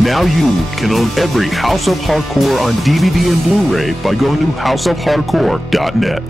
Now you can own every House of Hardcore on DVD and Blu-ray by going to houseofhardcore.net.